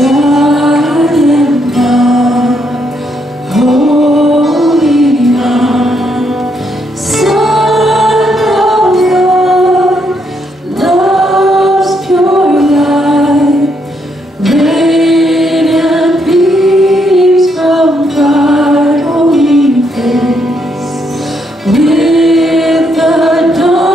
Silent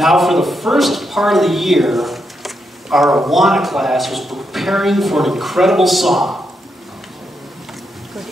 Now, for the first part of the year, our Awana class was preparing for an incredible song.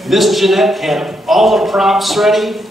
Miss Jeanette had all the props ready.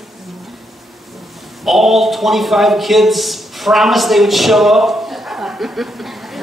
All 25 kids promised they would show up.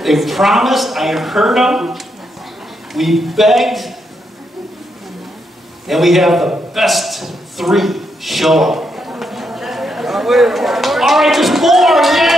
They promised, I heard them. We begged. And we have the best three show up. All right, there's more, yay!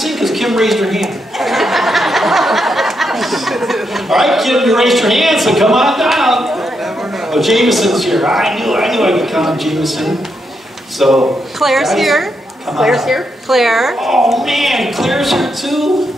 Kim practicing? Because Kim raised her hand. All right, Kim, you raised your hand, so come on down. Oh, Jameson's here. I knew, I knew I could count on Jameson. So. Claire's guys, here. Come on. Claire's here. Claire. Oh, man, Claire's here too?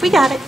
We got it.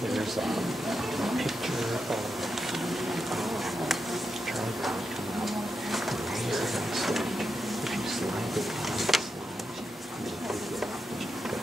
There's a picture of Charlie Brown coming up. Raise it on stage. If you slide it on the stage, you'll pick it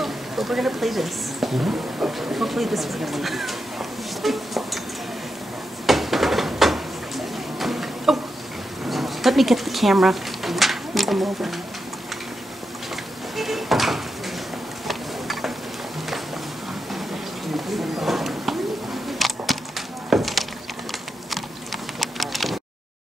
up. We're gonna play this. Mm-hmm. We'll play this one. Oh, let me get the camera. Move them over.